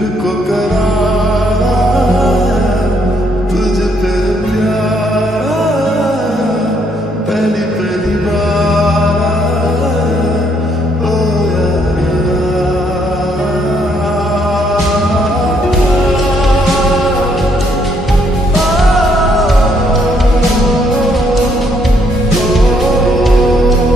You go.